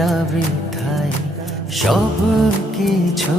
দিনটা বৃথায় সব কিছু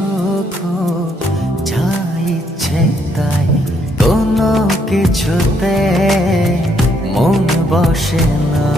ইচ্ছে তাই কোনো কিছুতে মন বসে না।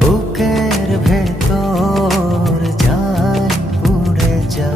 বুকের ভেতর যাই পুড়ে যা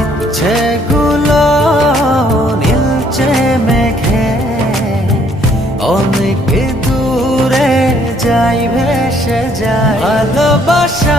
ইচ্ছে গুলো নীলচে মেঘে অনেক দূরে যাই, ভেসে যায় ভালোবাসা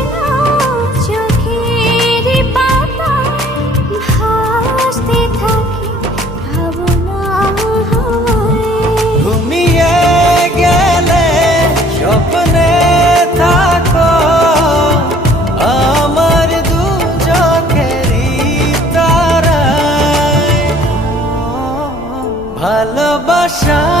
তারায় ভালোবাসা